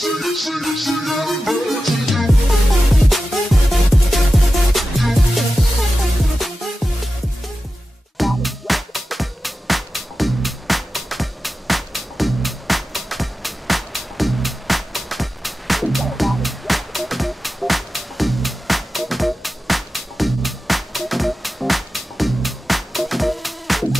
see sing, sing, sing,